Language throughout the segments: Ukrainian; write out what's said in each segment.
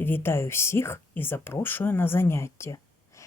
Вітаю всіх і запрошую на заняття.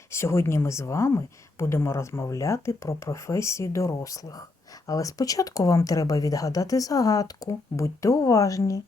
Сьогодні ми з вами будемо розмовляти про професії дорослих. Але спочатку вам треба відгадати загадку, будьте уважні.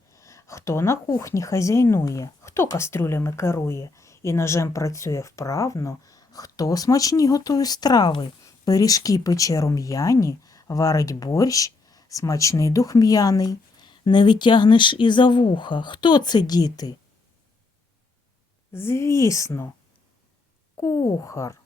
Хто на кухні хазяйнує, хто кастрюлями керує і ножем працює вправно, хто смачні готує страви, пиріжки пече рум'яні, варить борщ, смачний духм'яний. Не витягнеш і за вуха. Хто це діти? Звісно, кухар.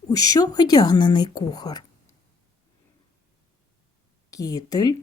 У що одягнений кухар? Кітель,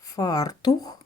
фартух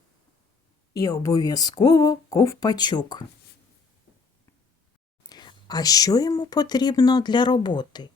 і обов'язково ковпачок. А що йому потрібно для роботи?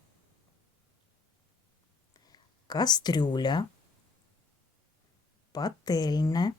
Кастрюля, пательня,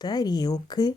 тарілки,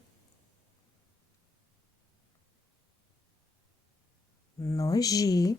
ножі,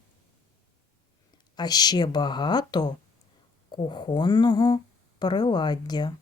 а ще багато кухонного приладдя.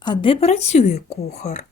А де працює кухар?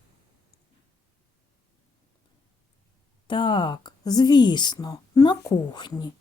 Так, звісно, на кухні.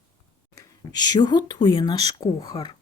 Що готує наш кухар?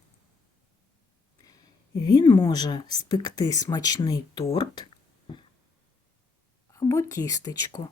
Він може спекти смачний торт або тістечко,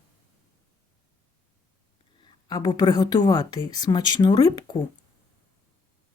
або приготувати смачну рибку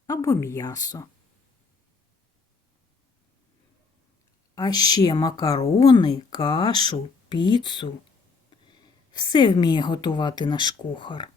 або м'ясо. А ще макарони, кашу, піцу. Все вміє готувати наш кухар.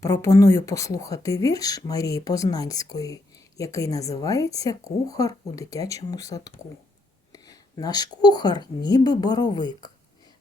Пропоную послухати вірш Марії Познанської, який називається Кухар у дитячому садку. Наш кухар ніби боровик,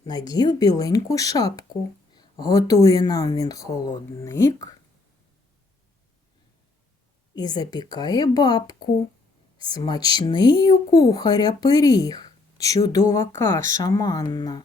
надів біленьку шапку, готує нам він холодник і запікає бабку. Смачний у кухаря пиріг, чудова каша манна.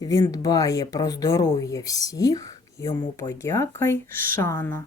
Він дбає про здоров'я всіх, йому подяка й шана.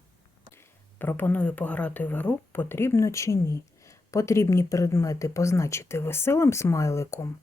Пропоную пограти в гру потрібно чи ні. Потрібні предмети позначити веселим смайликом,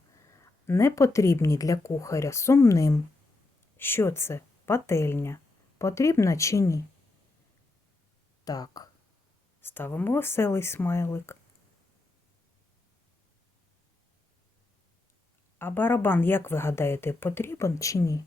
не потрібні для кухаря сумним. Що це? Пательня. Потрібна чи ні? Так. Ставимо веселий смайлик. А барабан, як ви гадаєте, потрібен чи ні?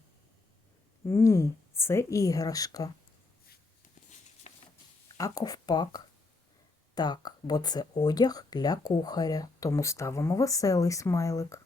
Ні, це іграшка. А ковпак? Так, бо це одяг для кухаря, тому ставимо веселий смайлик.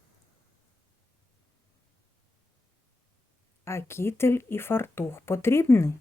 А кітель і фартух потрібні?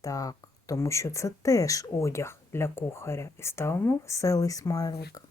Так, тому що це теж одяг для кухаря і ставимо веселий смайлик.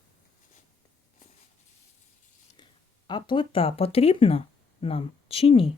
А плита потрібна нам чи ні?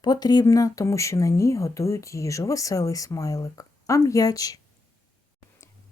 Потрібна, тому що на ній готують їжу. Веселий смайлик. А м'яч?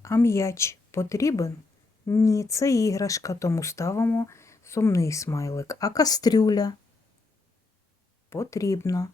А м'яч потрібен? Ні, це іграшка, тому ставимо сумний смайлик. А кастрюля? Потрібна.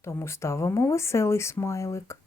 Тому ставимо веселий смайлик.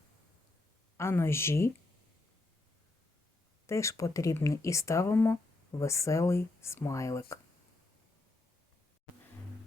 А ножі теж потрібні і ставимо веселий смайлик.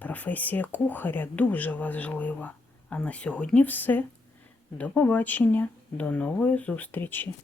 Професія кухаря дуже важлива. А на сьогодні все. До побачення, до нової зустрічі!